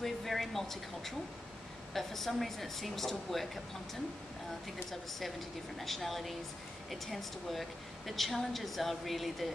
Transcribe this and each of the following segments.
we're very multicultural, but for some reason it seems to work at Plumpton. Uh, I think there's over 70 different nationalities. It tends to work. The challenges are really the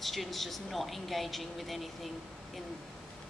students just not engaging with anything in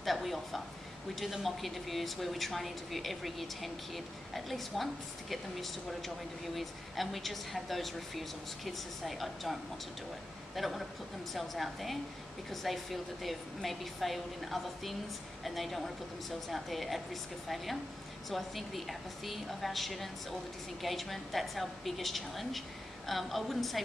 that we offer. We do the mock interviews where we try and interview every year 10 kid at least once to get them used to what a job interview is, and we just have those refusals. Kids to say, I don't want to do it. They don't want to put themselves out there because they feel that they've maybe failed in other things and they don't want to put themselves out there at risk of failure. So I think the apathy of our students or the disengagement, that's our biggest challenge. Um, I wouldn't say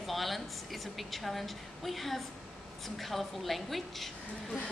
violence is a big challenge. We have some colourful language.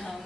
Um,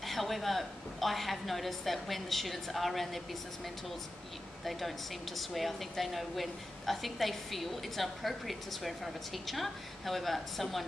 however, I have noticed that when the students are around their business mentors, you, they don't seem to swear. I think they know when, I think they feel it's appropriate to swear in front of a teacher. However, someone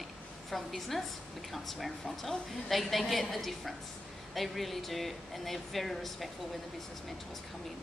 from business, we can't swear in front of. They, they get the difference. They really do, and they're very respectful when the business mentors come in.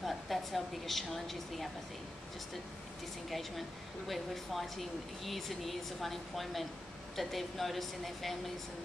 But that's our biggest challenge is the apathy, just the disengagement, where we're fighting years and years of unemployment that they've noticed in their families, and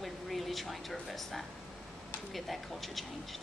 we're really trying to reverse that, get that culture changed.